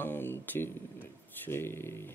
One, two, three.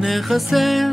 נחסל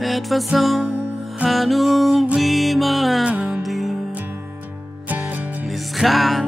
את פאסון הנורים האדיר נזכר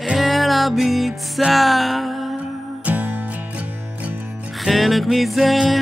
אל הביצה חלק מזה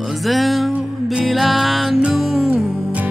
עוזר בי לנוח.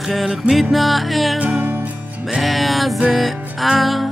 חלק מתנער מהזיעה.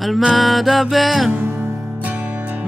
על מה אדבר?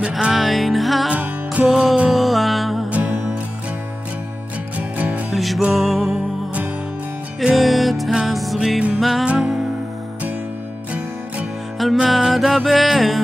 מאין הכוח? לשבור מה אדבר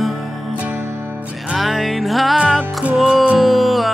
מאין הכוח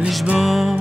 לשבור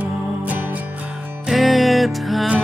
את הזרימה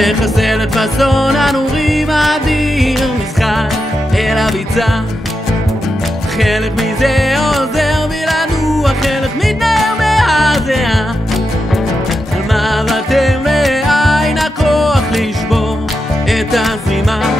נחסל את פאסון הנורים האדיר משחק אל הביצה. חלק מזה עוזר בי לנוח חלק מתנער מהזיעה. על מה ואתם מאין הכוח לשבור את הזרימה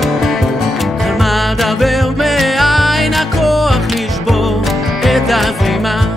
על מה אדבר מאין הכוח לשבור את הזרימה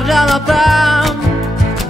מאוחר גם הפעם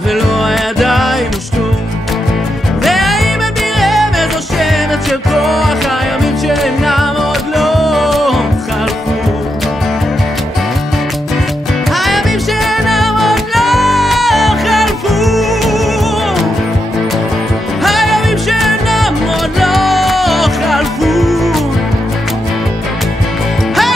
ולא הידיים הושטו. והאם את ברמז או שמץ של כוח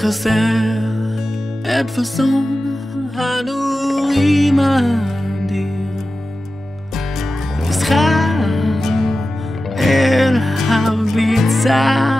חסר אפ פסון אנו אימא די סחר אל הביצה.